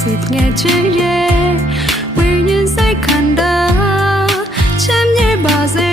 စစ်ငယ်ချေရဲ့ဝိညာဉ်စိတ်ခန္ဓာချမ်းမြေပါစေ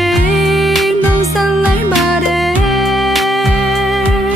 နှုတ်ဆက်လိုက်ပါတယ်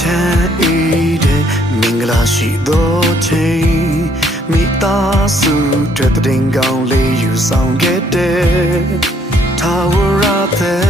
ချမ်းအေးတဲ့မင်္ဂလာရှိသောချိန်မိသားစုတဲ့တင်ကောင်းလေးယူဆောင်ခဲ့တဲ့ထာဝရတဲ့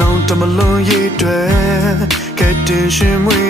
နောင်တမလွန်ရည်တွေကတဲ့ရှင်မွေ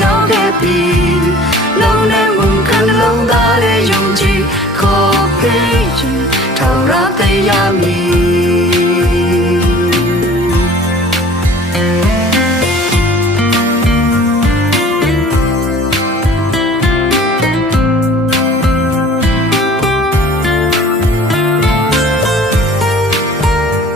မြောက်ခဲ့ပြီလုံးနဲ့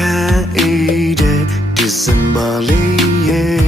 ချမ်းအေးတဲ့ December လေးရဲ့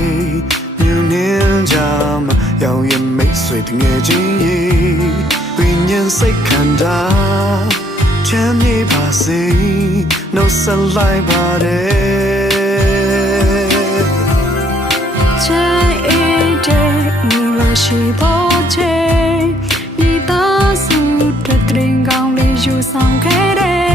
ညနေကြမှာရောင်ရမိတ်ဆွေတငယ်ချင်းရဲ့ဝိညာဉ်စိတ်ခန္ဓာချမ်းမြေပါစေနှုတ်ဆက်လိုက်ပါတယ်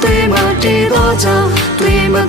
对吗？对吗？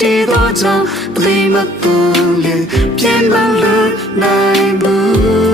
တီတော့ကြောင့်ပလိမတ်ပူလင်းပြန်မလို့နိုင်ဘူး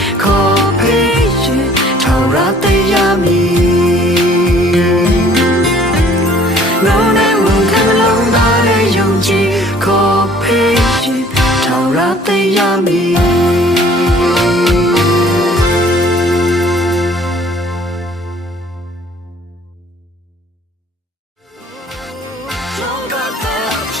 勇敢的去，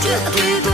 绝对。